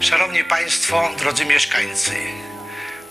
Szanowni Państwo, drodzy mieszkańcy,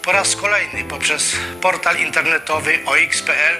po raz kolejny poprzez portal internetowy ox.pl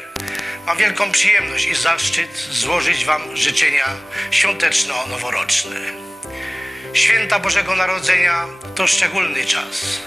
mam wielką przyjemność i zaszczyt złożyć Wam życzenia świąteczno-noworoczne. Święta Bożego Narodzenia to szczególny czas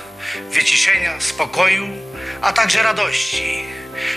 wyciszenia, spokoju, a także radości.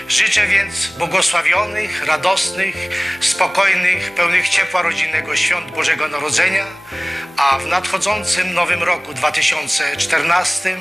Życzę więc błogosławionych, radosnych, spokojnych, pełnych ciepła rodzinnego świąt Bożego Narodzenia, a w nadchodzącym nowym roku 2014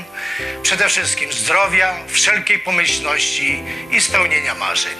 przede wszystkim zdrowia, wszelkiej pomyślności i spełnienia marzeń.